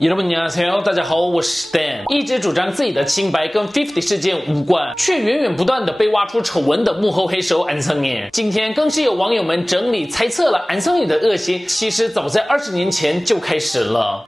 여러분안녕하세요大家好，我是 Stan。一直主张自己的清白跟 Fifty 事件无关，却源源不断的被挖出丑闻的幕后黑手安森野，今天更是有网友们整理猜测了安森野的恶行，其实早在二十年前就开始了。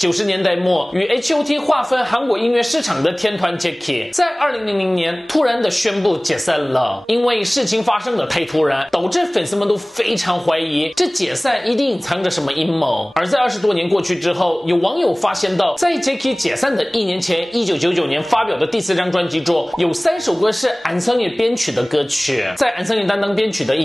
九十年代末，与 H.O.T 划分韩国音乐市场的天团 Jackie，在二零零零年突然的宣布解散了，因为事情发生的太突然，导致粉丝们都非常怀疑这解散一定藏着什么阴谋。而在二十多年过去之后，有网友发现到，在 Jackie 解散的一年前，一九九九年发表的第四张专辑中，有三首歌是安森野编曲的歌曲。在安森野担当编曲的一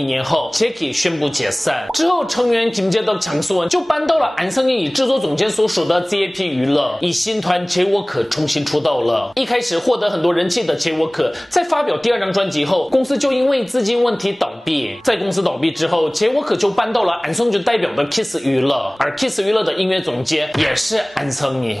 年后 Jackie 宣布解散之后，成员金杰的强素文就搬到了安森野以制作总监所属的。CAP 娱乐以新团 J-WORK 重新出道了。一开始获得很多人气的 J-WORK，在发表第二张专辑后，公司就因为资金问题倒闭。在公司倒闭之后，J-WORK 就搬到了安松就代表的 Kiss 娱乐，而 Kiss 娱乐的音乐总监也是安松尼。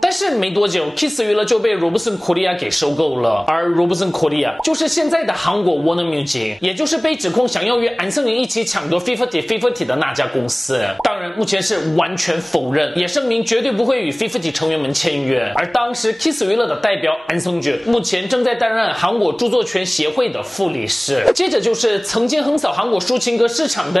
但是没多久，Kiss 娱乐就被 Robson Korea 给收购了，而 Robson Korea 就是现在的韩国 Warner Music，也就是被指控想要与安森林一起抢夺 Fifty Fifty 的那家公司。当然，目前是完全否认，也声明绝对不会与 Fifty 成员们签约。而当时 Kiss 娱乐的代表安松觉，目前正在担任韩国著作权协会的副理事。接着就是曾经横扫韩国抒情歌市场的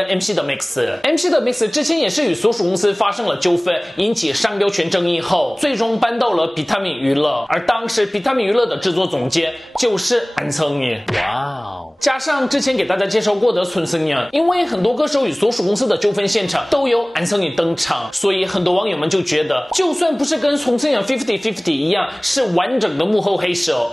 MC 的 Mix，MC 的 Mix 之前也是与所属公司发生了纠纷，引起商标权争议后，最终。搬到了比他米娱乐，而当时比他米娱乐的制作总监就是安曾年。哇哦！加上之前给大家介绍过的孙森娘，因为很多歌手与所属公司的纠纷现场都有安曾年登场，所以很多网友们就觉得，就算不是跟孙森娘 fifty fifty 一样是完整的幕后黑手，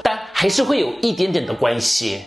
但还是会有一点点的关系。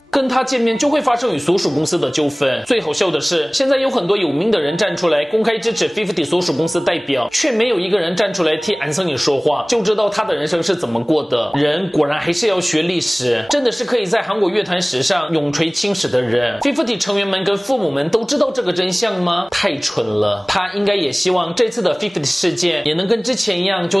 跟他见面就会发生与所属公司的纠纷。最好笑的是，现在有很多有名的人站出来公开支持 Fifty 所属公司代表，却没有一个人站出来替安森尼说话，就知道他的人生是怎么过的。人果然还是要学历史，真的是可以在韩国乐坛史上永垂青史的人。Fifty 成员们跟父母们都知道这个真相吗？太蠢了！他应该也希望这次的 Fifty 事件也能跟之前一样，就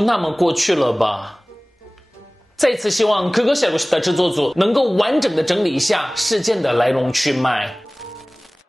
那么过去了吧。再次希望可可小故事的制作组能够完整的整理一下事件的来龙去脉。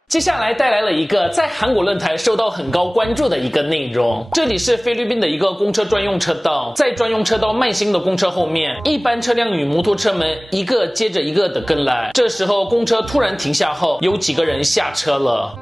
接下来带来了一个在韩国论坛受到很高关注的一个内容。这里是菲律宾的一个公车专用车道，在专用车道慢行的公车后面，一般车辆与摩托车们一个接着一个的跟来。这时候公车突然停下后，有几个人下车了。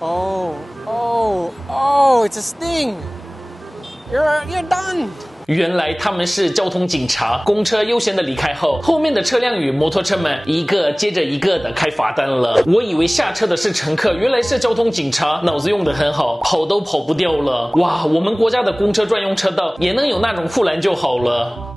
Oh, oh, oh! It's a sting. You're you're done. 原来他们是交通警察。公车悠闲的离开后，后面的车辆与摩托车们一个接着一个的开罚单了。我以为下车的是乘客，原来是交通警察，脑子用的很好，跑都跑不掉了。哇，我们国家的公车专用车道也能有那种护栏就好了。